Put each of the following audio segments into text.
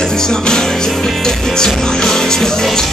If it's not mine, I'm affected till my heart explodes.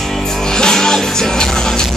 Heart attacks.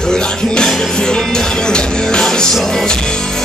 But I can make it a never ending out of souls.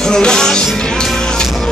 Rushing out.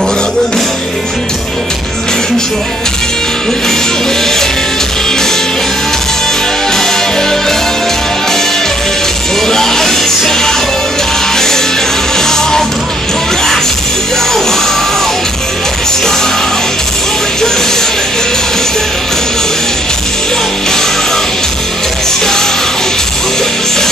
One of the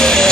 Right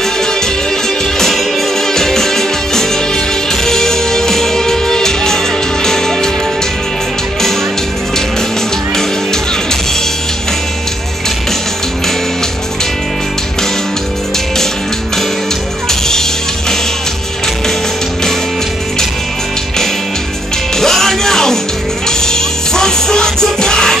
to back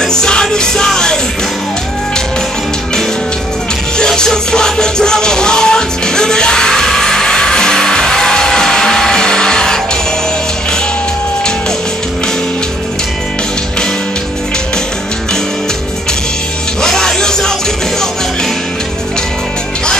and side to side. Get your fucking devil horns in the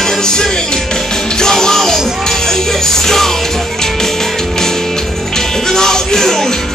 gonna sing, go and get. And then all of you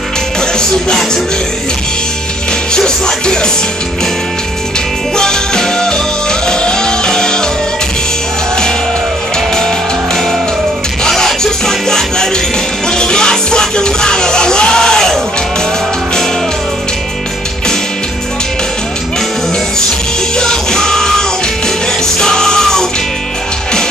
back to me. Just like that, baby. With the last fucking ladder, alright? Let's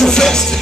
Yo, Lazerfest,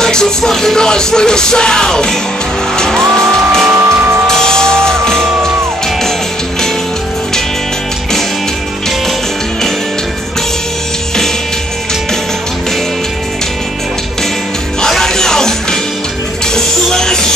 make some fucking noise for yourself.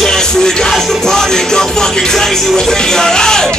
Chance for you guys to party and go fucking crazy with me, alright?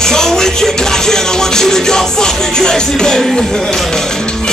So when we get back in, I want you to go fucking crazy, baby.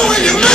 when at